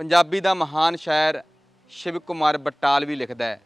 ਪੰਜਾਬੀ ਦਾ ਮਹਾਨ ਸ਼ਾਇਰ ਸ਼ਿਵ ਕੁਮਾਰ ਬਟਾਲ ਵੀ ਲਿਖਦਾ ਹੈ,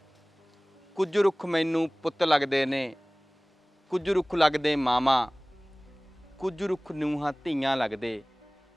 ਕੁਝ ਰੁੱਖ ਮੈਨੂੰ ਪੁੱਤ ਲੱਗਦੇ ਨੇ, ਕੁਝ ਰੁੱਖ ਲੱਗਦੇ ਮਾਮਾ ਕੁਝ ਰੁੱਖ ਨੂੰਹਾਂ ਧੀਆਂ ਲੱਗਦੇ,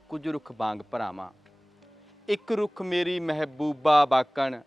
ਕੁਝ ਰੁੱਖ ਵਾਂਗ ਭਰਾਵਾਂ। ਇੱਕ ਰੁੱਖ ਮੇਰੀ ਮਹਿਬੂਬਾ ਬਾਕਣ,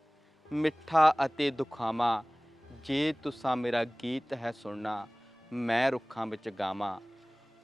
ਮਿੱਠਾ ਅਤੇ ਦੁਖਾਵਾ, ਜੇ ਤੁਸਾਂ ਮੇਰਾ ਗੀਤ ਹੈ ਸੁਣਨਾ, ਮੈਂ ਰੁੱਖਾਂ ਵਿੱਚ ਗਾਵਾਂ।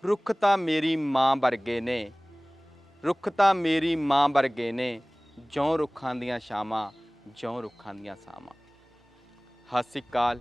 ਰੁੱਖ ਤਾਂ ਮੇਰੀ ਮਾਂ ਵਰਗੇ ਨੇ, ਰੁੱਖ ਤਾਂ ਮੇਰੀ ਮਾਂ ਵਰਗੇ ਨੇ ਜਿਉਂ ਰੁੱਖਾਂ ਦੀਆਂ ਛਾਵਾਂ, ਜਿਉਂ ਰੁੱਖਾਂ ਦੀਆਂ ਛਾਵਾਂ। ਸਤਿ ਸ਼੍ਰੀ ਅਕਾਲ,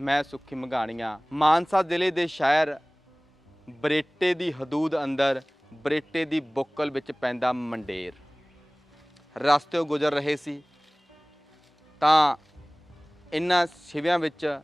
ਮੈਂ ਸੁੱਖੀ ਮਘਾਣੀਆਂ। ਮਾਨਸਾ ਜ਼ਿਲ੍ਹੇ ਦੇ ਸ਼ਹਿਰ ਬਰੇਟੇ ਦੀ ਹਦੂਦ ਅੰਦਰ ਬਰੇਟੇ ਦੀ ਬੁੱਕਲ ਵਿੱਚ ਪੈਂਦਾ ਮੰਡੇਰ। ਰਸਤੇੋਂ ਗੁਜ਼ਰ ਰਹੇ ਸੀ, ਤਾਂ ਇਹਨਾਂ ਸਿਵਿਆਂ ਵਿੱਚ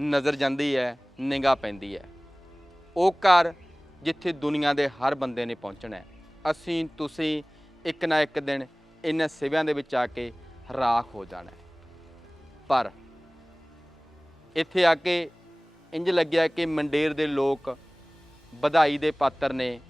ਨਜ਼ਰ ਜਾਂਦੀ ਹੈ, ਨਿਗਾਹ ਪੈਂਦੀ ਹੈ। ਉਹ ਘਰ ਜਿੱਥੇ ਦੁਨੀਆ ਦੇ ਹਰ ਬੰਦੇ ਨੇ ਪਹੁੰਚਣਾ ਹੈ। ਅਸੀਂ, ਤੁਸੀਂ ਇੱਕ ਨਾ ਇੱਕ ਦਿਨ ਇਹਨਾਂ ਸਿਵਿਆਂ ਦੇ ਵਿੱਚ ਆ ਕੇ ਰਾਖ ਹੋ ਜਾਣਾ ਪਰ ਇੱਥੇ ਆ ਕੇ ਇੰਜ ਲੱਗਿਆ ਕਿ ਮੰਡੇਰ ਦੇ ਲੋਕ ਵਧਾਈ ਦੇ ਪਾਤਰ ਨੇ,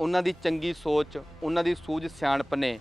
ਉਹਨਾਂ ਦੀ ਚੰਗੀ ਸੋਚ, ਉਹਨਾਂ ਦੀ ਸੂਝ ਸਿਆਣਪ ਨੇ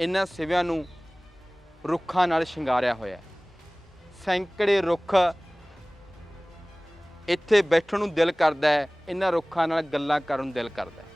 ਇਹਨਾਂ ਸਿਵਿਆਂ ਨੂੰ ਰੁੱਖਾਂ ਨਾਲ ਸ਼ਿੰਗਾਰਿਆ ਹੋਇਆ ਹੈ। ਸੈਂਕੜੇ ਰੁੱਖ ਇੱਥੇ ਬੈਠਣ ਨੂੰ ਦਿਲ ਕਰਦਾ ਹੈ, ਇਹਨਾਂ ਰੁੱਖਾਂ ਨਾਲ ਗੱਲਾਂ ਕਰਨ ਨੂੰ ਦਿਲ ਕਰਦਾ ਹੈ।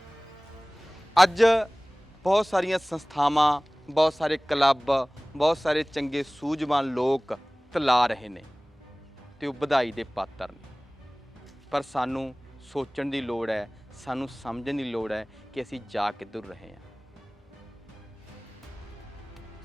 ਅੱਜ ਬਹੁਤ ਸਾਰੀਆਂ ਸੰਸਥਾਵਾਂ ਬਹੁਤ ਸਾਰੇ ਕਲੱਬ, ਬਹੁਤ ਸਾਰੇ ਚੰਗੇ ਸੂਝਵਾਨ ਲੋਕ ਤਲਾ ਰਹੇ ਨੇ ਤੇ ਉਹ ਵਧਾਈ ਦੇ ਪਾਤਰ ਨੇ। ਪਰ ਸਾਨੂੰ ਸੋਚਣ ਦੀ ਲੋੜ ਹੈ, ਸਾਨੂੰ ਸਮਝਣ ਦੀ ਲੋੜ ਹੈ ਕਿ ਅਸੀਂ ਜਾ ਕਿੱਧਰ ਰਹੇ ਹਾਂ।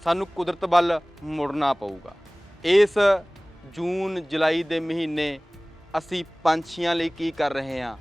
ਸਾਨੂੰ ਕੁਦਰਤ ਵੱਲ ਮੁੜਨਾ ਪਊਗਾ। ਇਸ ਜੂਨ, ਜੁਲਾਈ ਦੇ ਮਹੀਨੇ ਅਸੀਂ ਪੰਛੀਆਂ ਲਈ ਕੀ ਕਰ ਰਹੇ ਹਾਂ?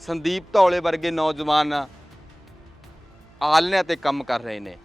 ਸੰਦੀਪ ਧੌਲੇ ਵਰਗੇ ਨੌਜਵਾਨ ਆਲਣਿਆਂ ਤੇ ਕੰਮ ਕਰ ਰਹੇ ਨੇ।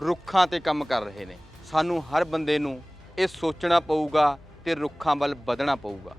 ਰੁੱਖਾਂ ਤੇ ਕੰਮ ਕਰ ਰਹੇ ਨੇ। ਸਾਨੂੰ ਹਰ ਬੰਦੇ ਨੂੰ ਇਹ ਸੋਚਣਾ ਪਊਗਾ ਤੇ ਰੁੱਖਾਂ ਵੱਲ ਵਧਣਾ ਪਊਗਾ।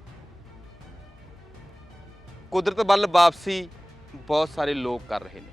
ਕੁਦਰਤ ਵੱਲ ਵਾਪਸੀ ਬਹੁਤ ਸਾਰੇ ਲੋਕ ਕਰ ਰਹੇ ਨੇ।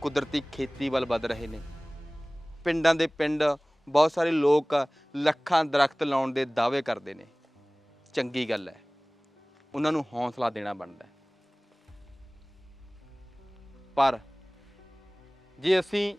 ਕੁਦਰਤੀ ਖੇਤੀ ਵੱਲ ਵਧ ਰਹੇ ਨੇ। ਪਿੰਡਾਂ ਦੇ ਪਿੰਡ ਬਹੁਤ ਸਾਰੇ ਲੋਕ ਲੱਖਾਂ ਦਰਖਤ ਲਾਉਣ ਦੇ ਦਾਅਵੇ ਕਰਦੇ ਨੇ। ਚੰਗੀ ਗੱਲ ਹੈ। ਉਹਨਾਂ ਨੂੰ ਹੌਸਲਾ ਦੇਣਾ ਬਣਦਾ ਪਰ ਜੇ ਅਸੀਂ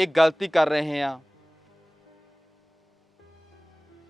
ਇਹ ਗਲਤੀ ਕਰ ਰਹੇ ਹਾਂ।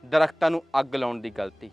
ਦਰਖਤਾਂ ਨੂੰ ਅੱਗ ਲਾਉਣ ਦੀ ਗਲਤੀ।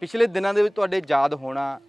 ਪਿਛਲੇ ਦਿਨਾਂ ਦੇ ਵਿੱਚ ਤੁਹਾਡੇ ਯਾਦ ਹੋਣਾ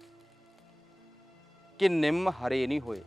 ਕਿ ਨਿੰਮ ਹਰੇ ਨਹੀਂ ਹੋਏ।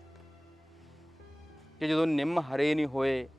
ਕਿ ਜਦੋਂ ਨਿੰਮ ਹਰੇ ਨਹੀਂ ਹੋਏ,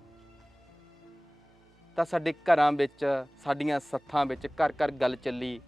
ਤਾਂ ਸਾਡੇ ਘਰਾਂ ਵਿੱਚ, ਸਾਡੀਆਂ ਸੱਥਾਂ ਵਿੱਚ ਘਰ ਘਰ ਗੱਲ ਚੱਲੀ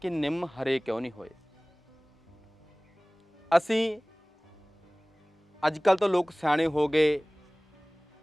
ਕਿ ਨਿੰਮ ਹਰੇ ਕਿਉਂ ਨਹੀਂ ਹੋਏ। ਅਸੀਂ ਅੱਜ ਕੱਲ ਤਾਂ ਲੋਕ ਸਿਆਣੇ ਹੋ ਗਏ।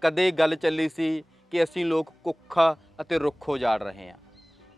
ਕਦੇ ਗੱਲ ਚੱਲੀ ਸੀ ਕਿ ਅਸੀਂ ਲੋਕ ਕੁੱਖ ਅਤੇ ਰੁੱਖ ਉਜਾੜ ਰਹੇ ਹਾਂ।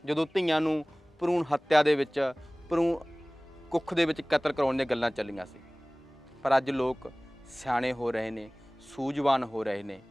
ਜਦੋਂ ਧੀਆਂ ਨੂੰ ਭਰੂਣ ਹੱਤਿਆ ਦੇ ਵਿੱਚ, ਭਰੂਣ ਕੁੱਖ ਦੇ ਵਿੱਚ ਕਤਲ ਕਰਾਉਣ ਦੀਆਂ ਗੱਲਾਂ ਚੱਲੀਆਂ ਸੀ। ਪਰ ਅੱਜ ਲੋਕ ਸਿਆਣੇ ਹੋ ਰਹੇ ਨੇ, ਸੂਝਵਾਨ ਹੋ ਰਹੇ ਨੇ,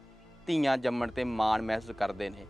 ਧੀਆਂ ਜੰਮਣ ਤੇ ਮਾਣ ਮਹਿਸੂਸ ਕਰਦੇ ਨੇ।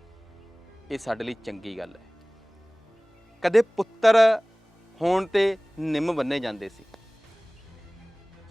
ਇਹ ਸਾਡੇ ਲਈ ਚੰਗੀ ਗੱਲ ਹੈ। ਕਦੇ ਪੁੱਤਰ ਹੋਣ ਤੇ ਨਿੰਮ ਬੰਨੇ ਜਾਂਦੇ ਸੀ।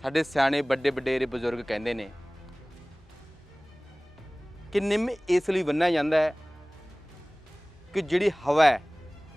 ਸਾਡੇ ਸਿਆਣੇ ਵੱਡੇ ਵਡੇਰੇ ਬਜ਼ੁਰਗ ਕਹਿੰਦੇ ਨੇ ਕਿ ਨਿੰਮ ਇਸ ਲਈ ਬੰਨਿਆ ਜਾਂਦਾ ਹੈ ਕਿ ਜਿਹੜੀ ਹਵਾ ਹੈ,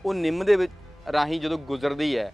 ਉਹ ਨਿੰਮ ਦੇ ਵਿੱਚ ਰਾਹੀਂ ਜਦੋਂ ਗੁਜ਼ਰਦੀ ਹੈ,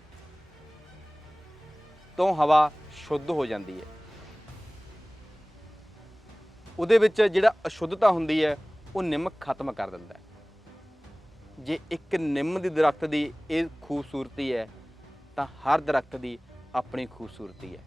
ਤਾਂ ਹਵਾ ਸ਼ੁੱਧ ਹੋ ਜਾਂਦੀ ਹੈ। ਉਹਦੇ ਵਿੱਚ ਜਿਹੜਾ ਅਸ਼ੁੱਧਤਾ ਹੁੰਦੀ ਹੈ, ਉਹ ਨਿੰਮ ਖਤਮ ਕਰ ਦਿੰਦਾ ਹੈ। ਜੇ ਇੱਕ ਨਿੰਮ ਦੀ ਦਰਖਤ ਦੀ ਇਹ ਖੂਬਸੂਰਤੀ ਹੈ, ਤਾਂ ਹਰ ਦਰਖਤ ਦੀ ਆਪਣੀ ਖੂਬਸੂਰਤੀ ਹੈ।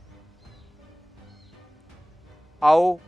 ਆਓ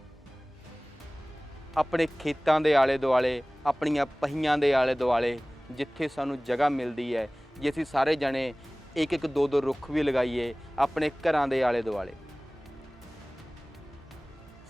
ਆਪਣੇ ਖੇਤਾਂ ਦੇ ਆਲੇ ਦੁਆਲੇ, ਆਪਣੀਆਂ ਪਹੀਆਂ ਦੇ ਆਲੇ ਦੁਆਲੇ, ਜਿੱਥੇ ਸਾਨੂੰ ਜਗ੍ਹਾ ਮਿਲਦੀ ਹੈ, ਜੇ ਅਸੀਂ ਸਾਰੇ ਜਣੇ ਇੱਕ ਇੱਕ ਦੋ ਦੋ ਰੁੱਖ ਵੀ ਲਗਾਈਏ ਆਪਣੇ ਘਰਾਂ ਦੇ ਆਲੇ ਦੁਆਲੇ।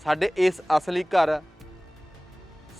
ਸਾਡੇ ਇਸ ਅਸਲੀ ਘਰ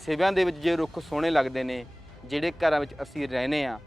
ਸਿਵਿਆਂ ਦੇ ਵਿੱਚ ਜੇ ਰੁੱਖ ਸੋਹਣੇ ਲੱਗਦੇ ਨੇ, ਜਿਹੜੇ ਘਰਾਂ ਵਿੱਚ ਅਸੀਂ ਰਹਿੰਦੇ ਆ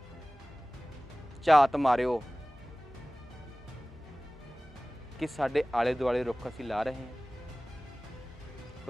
ਝਾਤ ਮਾਰਿਓ ਕਿ ਸਾਡੇ ਆਲੇ ਦੁਆਲੇ ਰੁੱਖ ਅਸੀਂ ਲਾ ਰਹੇ ਹਾਂ।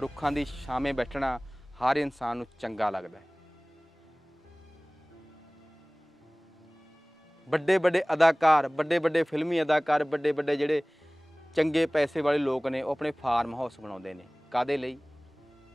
ਰੁੱਖਾਂ ਦੀ ਛਾਵੇਂ ਬੈਠਣਾ ਹਰ ਇਨਸਾਨ ਨੂੰ ਚੰਗਾ ਲੱਗਦਾ ਹੈ। ਵੱਡੇ ਵੱਡੇ ਅਦਾਕਾਰ, ਵੱਡੇ ਵੱਡੇ ਫਿਲਮੀ ਅਦਾਕਾਰ, ਵੱਡੇ ਵੱਡੇ ਜਿਹੜੇ ਚੰਗੇ ਪੈਸੇ ਵਾਲੇ ਲੋਕ ਨੇ, ਉਹ ਆਪਣੇ ਫਾਰਮ ਹਾਊਸ ਬਣਾਉਂਦੇ ਨੇ। ਕਾਦੇ ਲਈ?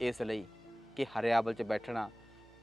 ਇਸ ਲਈ ਕਿ ਹਰਿਆਵਲ 'ਚ ਬੈਠਣਾ,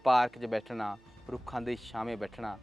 ਪਾਰਕ 'ਚ ਬੈਠਣਾ, ਰੁੱਖਾਂ ਦੀ ਛਾਵੇਂ ਬੈਠਣਾ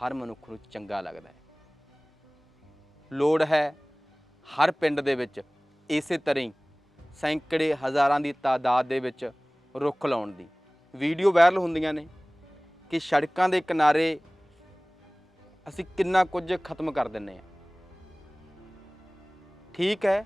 ਹਰ ਮਨੁੱਖ ਨੂੰ ਚੰਗਾ ਲੱਗਦਾ ਹੈ। ਲੋੜ ਹੈ ਹਰ ਪਿੰਡ ਦੇ ਵਿੱਚ ਇਸੇ ਤਰ੍ਹਾਂ ਹੀ ਸੈਂਕੜੇ ਹਜ਼ਾਰਾਂ ਦੀ ਤਾਦਾਦ ਦੇ ਵਿੱਚ ਰੁੱਖ ਲਾਉਣ ਦੀ। ਵੀਡੀਓ ਵਾਇਰਲ ਹੁੰਦੀਆਂ ਨੇ ਕਿ ਸੜਕਾਂ ਦੇ ਕਿਨਾਰੇ ਅਸੀਂ ਕਿੰਨਾ ਕੁਝ ਖਤਮ ਕਰ ਦਿੰਨੇ ਆ ਠੀਕ ਹੈ,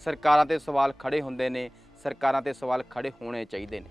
ਸਰਕਾਰਾਂ ਤੇ ਸਵਾਲ ਖੜੇ ਹੁੰਦੇ ਨੇ, ਸਰਕਾਰਾਂ ਤੇ ਸਵਾਲ ਖੜੇ ਹੋਣੇ ਚਾਹੀਦੇ ਨੇ।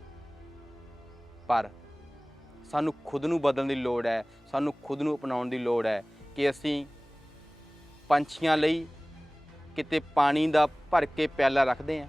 ਪਰ ਸਾਨੂੰ ਖੁਦ ਨੂੰ ਬਦਲਣ ਦੀ ਲੋੜ ਹੈ, ਸਾਨੂੰ ਖੁਦ ਨੂੰ ਅਪਣਾਉਣ ਦੀ ਲੋੜ ਹੈ ਕਿ ਅਸੀਂ ਪੰਛੀਆਂ ਲਈ ਕਿਤੇ ਪਾਣੀ ਦਾ ਭਰ ਕੇ ਪਿਆਲਾ ਰੱਖਦੇ ਹਾਂ।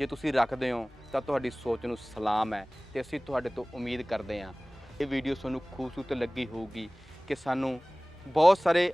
ਜੇ ਤੁਸੀਂ ਰੱਖਦੇ ਹੋ, ਤਾਂ ਤੁਹਾਡੀ ਸੋਚ ਨੂੰ ਸਲਾਮ ਹੈ ਤੇ ਅਸੀਂ ਤੁਹਾਡੇ ਤੋਂ ਉਮੀਦ ਕਰਦੇ ਹਾਂ। ਇਹ ਵੀਡੀਓ ਤੁਹਾਨੂੰ ਖੂਬਸੂਰਤ ਲੱਗੀ ਹੋਊਗੀ ਕਿ ਸਾਨੂੰ ਬਹੁਤ ਸਾਰੇ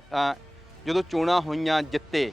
ਜਦੋਂ ਚੋਣਾਂ ਹੋਈਆਂ ਜਿੱਤੇ,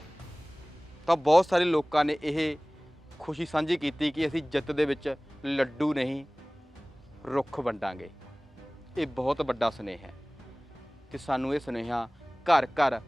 ਤਾਂ ਬਹੁਤ ਸਾਰੇ ਲੋਕਾਂ ਨੇ ਇਹ ਖੁਸ਼ੀ ਸਾਂਝੀ ਕੀਤੀ ਕਿ ਅਸੀਂ ਜਿੱਤ ਦੇ ਵਿੱਚ ਲੱਡੂ ਨਹੀਂ, ਰੁੱਖ ਵੰਡਾਂਗੇ। ਇਹ ਬਹੁਤ ਵੱਡਾ ਸੁਨੇਹਾ ਹੈ ਤੇ ਸਾਨੂੰ ਇਹ ਸੁਨੇਹਾ ਘਰ ਘਰ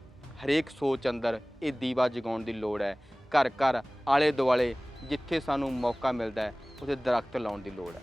ਹਰੇਕ ਸੋਚ ਅੰਦਰ ਇਹ ਦੀਵਾ ਜਗਾਉਣ ਦੀ ਲੋੜ ਹੈ। ਘਰ ਘਰ ਆਲੇ ਦੁਆਲੇ ਜਿੱਥੇ ਸਾਨੂੰ ਮੌਕਾ ਮਿਲਦਾ ਹੈ, ਉੱਥੇ ਦਰਖਤ ਲਾਉਣ ਦੀ ਲੋੜ ਹੈ।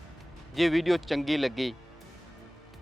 ਜੇ ਵੀਡੀਓ ਚੰਗੀ ਲੱਗੀ,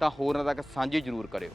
ਤਾਂ ਹੋਰਾਂ ਤੱਕ ਸਾਂਝੀ ਜ਼ਰੂਰ ਕਰਿਓ।